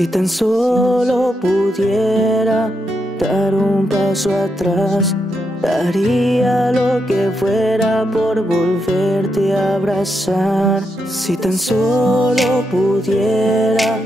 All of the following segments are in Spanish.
Si tan solo pudiera dar un paso atrás, daría lo que fuera por volverte a abrazar. Si tan solo pudiera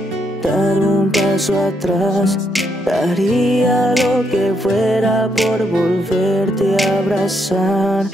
dar un paso atrás, Daría lo que fuera por volverte a abrazar.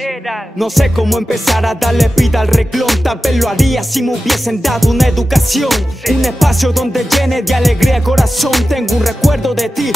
No sé cómo empezar a darle vida al reclón. Tal vez lo haría si me hubiesen dado una educación. Un espacio donde llene de alegría el corazón. Tengo un recuerdo de ti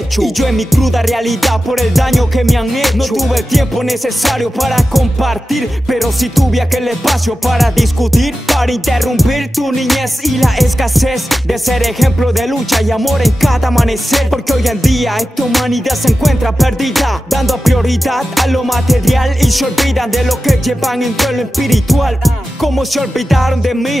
Y yo en mi cruda realidad por el daño que me han hecho. No tuve el tiempo necesario para compartir. Pero si tuve aquel espacio para discutir. Para interrumpir tu niñez y la escasez de ser ejemplo de lucha y amor en cada amanecer Porque hoy en día esta humanidad se encuentra perdida Dando prioridad a lo material y se olvidan de lo que llevan en lo espiritual Como se olvidaron de mí,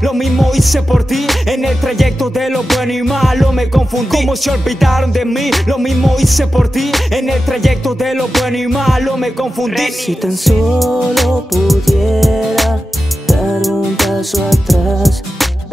lo mismo hice por ti En el trayecto de lo bueno y malo me confundí Como se olvidaron de mí, lo mismo hice por ti En el trayecto de lo bueno y malo me confundí Si tan solo pudiera dar un paso atrás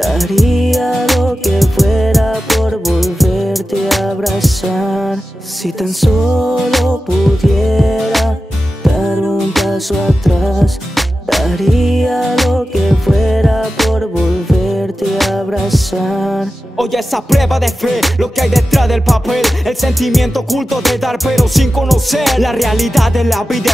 Daría lo que fuera por volverte a abrazar. Si tan solo pudiera dar un paso atrás, daría lo que fuera por volverte a abrazar. Oye esa prueba de fe, lo que hay detrás del papel. El sentimiento oculto de dar pero sin conocer. La realidad de la vida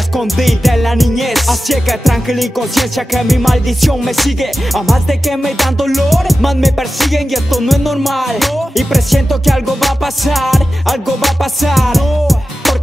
escondida en la niñez. Así que tranquila y conciencia que mi maldición me sigue. A más de que me dan dolor, más me persiguen y esto no es normal. Y presiento que algo va a pasar, algo va a pasar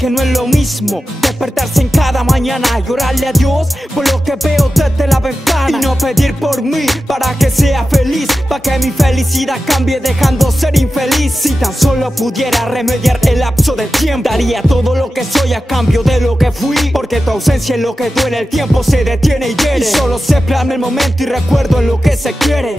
porque no es lo mismo despertarse en cada mañana y orarle a Dios por lo que veo desde la ventana y no pedir por mí para que sea feliz, para que mi felicidad cambie dejando ser infeliz. Si tan solo pudiera remediar el lapso de tiempo, daría todo lo que soy a cambio de lo que fui, porque tu ausencia es lo que duele, el tiempo se detiene y hiere. Y solo se plasma el momento y recuerdo lo que se quiere.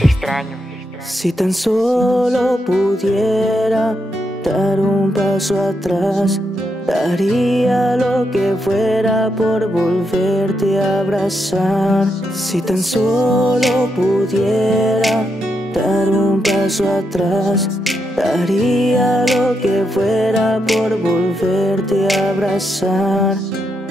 extraño. Si tan solo pudiera dar un paso atrás, daría lo que fuera por volverte a abrazar. Si tan solo pudiera dar un paso atrás, daría lo que fuera por volverte a abrazar.